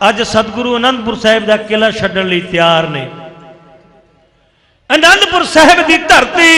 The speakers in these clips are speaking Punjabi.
ਅੱਜ ਸਤਿਗੁਰੂ ਅਨੰਦਪੁਰ ਸਾਹਿਬ ਦਾ ਕਿਲਾ ਛੱਡਣ ਲਈ ਤਿਆਰ ਨੇ। ਅਨੰਦਪੁਰ ਸਾਹਿਬ ਦੀ ਧਰਤੀ,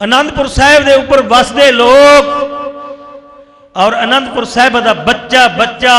ਅਨੰਦਪੁਰ ਸਾਹਿਬ ਦੇ ਉੱਪਰ ਵਸਦੇ ਲੋਕ ਔਰ ਅਨੰਦਪੁਰ ਸਾਹਿਬ ਦਾ ਬੱਚਾ ਬੱਚਾ,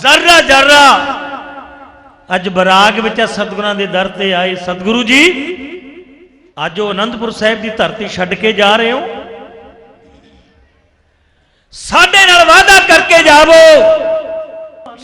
ਜ਼ਰਰਾ ਜ਼ਰਰਾ, ਅੱਜ ਬਰਾਗ ਵਿੱਚ ਸਤਿਗੁਰਾਂ ਦੇ ਦਰ ਤੇ ਆਏ। ਸਤਿਗੁਰੂ ਜੀ, ਅੱਜ ਉਹ ਅਨੰਦਪੁਰ ਸਾਹਿਬ ਦੀ ਧਰਤੀ ਛੱਡ ਕੇ ਜਾ ਰਹੇ ਹੋ। ਸਾਡੇ ਨਾਲ ਵਾਅਦਾ ਕਰਕੇ ਜਾਵੋ।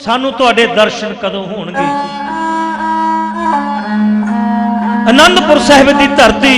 ਸਾਨੂੰ ਤੁਹਾਡੇ ਦਰਸ਼ਨ ਕਦੋਂ ਹੋਣਗੇ? ਅਨੰਦਪੁਰ ਸਾਹਿਬ ਦੀ ਧਰਤੀ,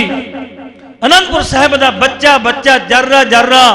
ਅਨੰਦਪੁਰ ਸਾਹਿਬ ਦਾ ਬੱਚਾ ਬੱਚਾ ਜਰਰਾ ਜਰਰਾ,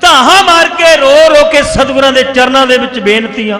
ਧਾਹਾਂ ਮਾਰ ਕੇ ਰੋ ਰੋ ਕੇ ਸਤਿਗੁਰਾਂ ਦੇ ਚਰਨਾਂ ਦੇ ਵਿੱਚ ਬੇਨਤੀਆਂ।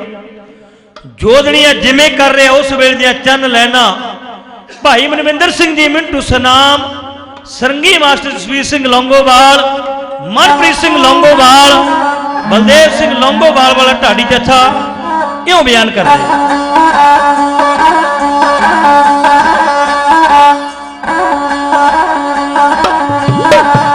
ਜੋਦਣੀਆਂ ਜਿਵੇਂ ਕਰ ਰਿਹਾ, ਉਸ ਵੇਲੇ ਦੀਆਂ ਚੰਨ ਲੈਣਾ। ਭਾਈ ਮਨਵਿੰਦਰ ਸਿੰਘ ਜੀ, ਮਿੰਟੂ ਸਨਾਮ, ਸਰੰਗੀ ਮਾਸਟਰ ਜਸਵੀਰ ਸਿੰਘ ਲੌਂਗੋਵਾਲ, ਮਨਪ੍ਰੀਤ ਸਿੰਘ ਲੌਂਗੋਵਾਲ, ਬਲਦੇਵ ਸਿੰਘ ਲੌਂਗੋਵਾਲ ਵਾਲਾ ਢਾਡੀ ਜੱਥਾ ਇਉਂ ਬਿਆਨ ਕਰਦੇ?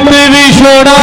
ਸਖਤ ਵਿਛੋੜਾ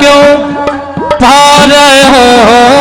ਕਿਉਂ ਤਾਰਿਆ ਜਿਵੇਂ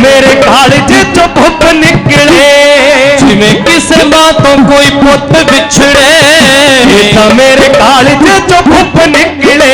ਮੇਰੇ ਕਾਲਜ ਚੋਂ ਭੁੱਖ ਨਿਕਲੇ। ਜਿਵੇਂ ਕਿਸੇ ਮਾਂ ਤੋਂ ਕੋਈ ਪੁੱਤ ਵਿਛੜੇ। ਤਾਂ ਮੇਰੇ ਕਾਲਜ ਚੋਂ ਭੁੱਖ ਨਿਕਲੇ।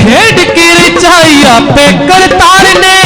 ਖੇਡ ਕੇ ਰਚਾਈ ਆਪੇ ਕਰਤਾਰ ਨੇ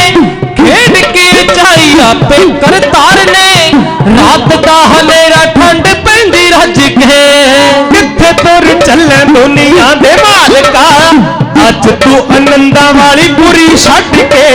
ਖੇਡ ਕੇ ਰਚਾਈ ਆਪੇ ਕਰਤਾਰ ਨੇ ਰਾਤ ਦਾ ਹਨੇਰਾ ਠੰਡ ਪੈਂਦੀ ਰੱਜ ਕੇ। ਕਿੱਥੇ ਤੁਰ ਚੱਲੇ ਦੁਨੀਆ ਦੇ ਮਾਲਕਾ? ਅੱਜ ਤੂੰ ਆਨੰਦਾਂ ਵਾਲੀ ਪੁਰੀ ਛੱਡ ਕੇ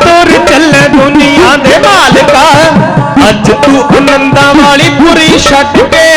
ਤੁਰ ਚੱਲੇ ਦੁਨੀਆ ਦੇ ਮਾਲਕਾ। ਅੱਜ ਤੂੰ ਆਨੰਦਾਂ ਵਾਲੀ ਪੁਰੀ ਛੱਡ ਕੇ।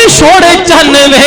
ਵੀ ਛੋੜ ਚੰਨ ਵੇ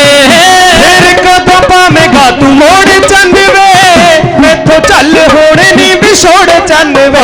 ਫੇਰ ਕਦੋਂ ਪਾਵੇਂਗਾ ਤੂੰ ਮੋੜ ਚੰਨ ਵੇ ਮੈਥੋਂ ਚੱਲ ਹੋਣੇ ਨੀ ਵਿਛੋੜ ਚੰਨ ਵੇ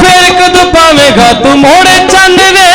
ਫੇਰ ਕਦੋਂ ਪਾਵੇਂਗਾ ਤੂੰ ਮੋੜ ਚੰਨ ਵੇ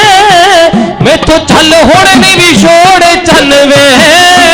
ਮੈਥੋਂ ਚੱਲ ਹੋੜੇ ਨੀ ਵੀ ਛੋੜ ਚੰਨ ਵੇ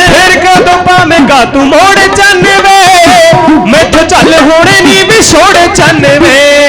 ਫੇਰ ਕਦੋਂ ਪਾਵੇਂਗਾ ਤੂੰ ਮੋੜ ਚੰਨ ਵੇ ਮੈਥੋਂ ਚੱਲ ਹੋਣੇ ਨੀ ਵਿਛੋੜ ਚੰਨ ਵੇ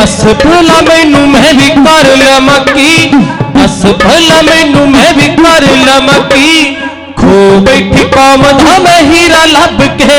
ਦੱਸ ਭਲਾ ਮੈਨੂੰ ਮੈਂ ਵੀ ਕਰ ਲਵਾਂ ਕੀ? ਦੱਸ ਭਲਾ ਮੈਨੂੰ ਮੈਂ ਵੀ ਕਰ ਲਵਾਂ ਕੀ? ਖੋ ਬੈਠੀ ਕੌਮ ਮੈਂ ਹੀਰਾ ਲੱਭ ਕੇ।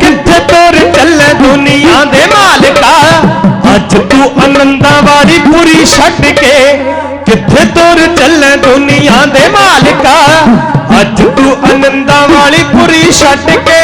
ਕਿੱਥੇ ਤੁਰ ਚੱਲੇ ਦੁਨੀਆ ਦੇ ਮਾਲਕਾ? ਅੱਜ ਤੂੰ ਆਨੰਦਾਂ ਵਾਲੀ ਪੂਰੀ ਛੱਡ ਕੇ ਕਿੱਥੇ ਤੁਰ ਚੱਲੇ ਦੁਨੀਆ ਦੇ ਮਾਲਕਾ? ਅੱਜ ਤੂੰ ਆਨੰਦਾਂ ਵਾਲੀ ਪੂਰੀ ਛੱਡ ਕੇ।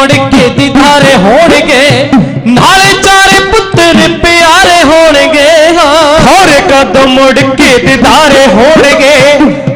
ਕਦੋਂ ਮੁੜ ਕੇ ਦੀਦਾਰੇ ਹੋਣਗੇ ਨਾਲੇ ਚਾਰੇ ਪੁੱਤਰ ਪਿਆਰੇ ਹੋਣਗੇ ਹਾਂ ਖੋਰੇ ਕਦੋਂ ਮੁੜ ਕੇ ਦਿਦਾਰੇ ਹੋਣਗੇ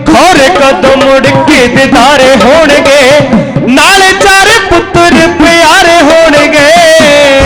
ਖੋਰੇ ਕਦੋਂ ਮੁੜ ਕੇ ਦਿਦਾਰੇ ਹੋਣਗੇ ਨਾਲੇ ਚਾਰੇ ਪੁੱਤਰ ਪਿਆਰੇ ਹੋਣਗੇ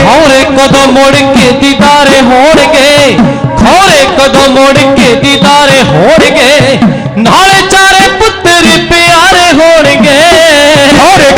ਖੋਰੇ ਕਦੋਂ ਮੁੜ ਕੇ ਦੀਦਾਰੇ ਹੋਣਗੇ ਖੋਰੇ ਕਦੋਂ ਮੁੜ ਕੇ ਦੀਦਾਰੇ ਹੋਣਗੇ ਨਾਲੇ ਚਾਰੇ ਪੁੱਤਰ ਪਿਆਰੇ ਹੋਣਗੇ ਖੋਰੇ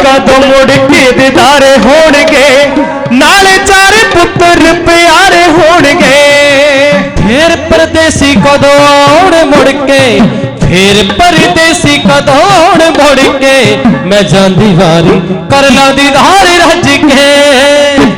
ਕਦੋਂ ਹੋਣਗੇ, ਨਾਲੇ ਚਾਰੇ ਪੁੱਤਰ ਪਿਆਰੇ ਹੋਣਗੇ। ਫੇਰ ਪਰਦੇਸੀ ਕਦੋਂ ਆਉਣ ਮੁੜ ਕੇ? ਫੇਰ ਪਰਦੇਸੀ ਕਦੋਂ ਆਉਣ ਮੁੜ ਕੇ? ਮੈਂ ਜਾਂਦੀ ਵਾਰੀ ਕਰ ਲਾਂ ਦੀਦਾਰ ਰੱਜ ਕੇ।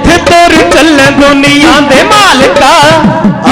ਕਿੱਥੇ ਤੁਰ ਚੱਲੇ ਦੁਨੀਆ ਦੇ ਮਾਲਕਾ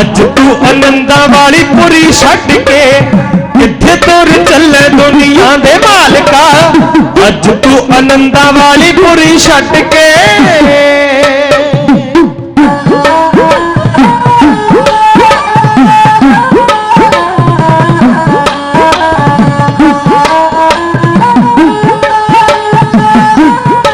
ਅੱਜ ਤੂੰ ਆਨੰਦਾਂ ਵਾਲੀ ਪੁਰੀ ਛੱਡ ਕੇ ਕਿੱਥੇ ਤੁਰ ਚੱਲੇ ਦੁਨੀਆ ਦੇ ਮਾਲਕਾ? ਅੱਜ ਤੂੰ ਆਨੰਦਾਂ ਵਾਲੀ ਪੁਰੀ ਛੱਡ ਕੇ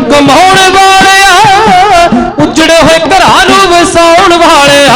ਕਮਾਉਣ ਵਾਲਿਆ ਉਜੜੇ ਹੋਏ ਘਰਾਂ ਨੂੰ ਵਸਾਉਣ ਵਾਲਿਆ।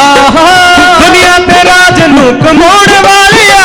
ਦੁਨੀਆ ਤੇ ਰਾਜ ਨੂੰ ਕਮਾਉਣ ਵਾਲਿਆ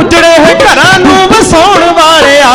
ਉਜੜੇ ਹੋਏ ਘਰਾਂ ਨੂੰ ਵਸਾਉਣ ਵਾਲਿਆ।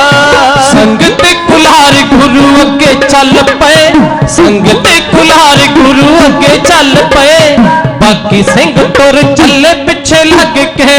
ਸੰਗਤ ਕੁਲਾਰ ਗੁਰੂ ਅੱਗੇ ਚੱਲ ਪਏ ਸੰਗਤ ਕੁਲਾਰ ਗੁਰੂ ਅੱਗੇ ਚੱਲ ਪਏ। ਬਾਕੀ ਸਿੰਘ ਤੁਰ ਚੱਲੇ ਪਿੱਛੇ ਲੱਗ ਕੇ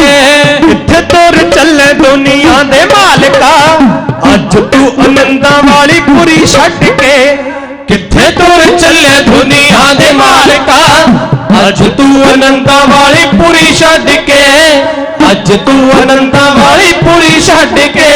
ਵਾਲੀ ਛੱਡ ਕੇ ਕਿੱਥੇ ਤੁਰ ਚੱਲੇ ਦੁਨੀਆ ਦੇ ਮਾਲਕਾ? ਅੱਜ ਤੂੰ ਅਨੰਦਾ ਵਾਲੀ ਪੁਰੀ ਛੱਡ ਕੇ, ਅੱਜ ਤੂੰ ਅਨੰਦਾ ਵਾਲੀ ਪੁਰੀ ਛੱਡ ਕੇ,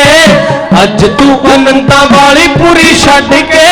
ਅੱਜ ਤੂੰ ਅਨੰਦਾਂ ਵਾਲੀ ਪੁਰੀ ਛੱਡ ਕੇ।